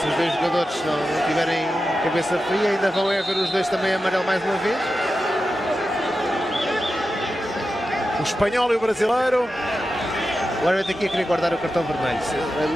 se os dois jogadores não, não tiverem cabeça fria, ainda vão é ver os dois também amarelo mais uma vez. O espanhol e o brasileiro. O árbitro aqui a querer guardar o cartão vermelho.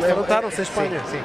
Levantaram-se a Espanha. Sim, sim.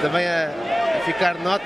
Também a, a ficar nota.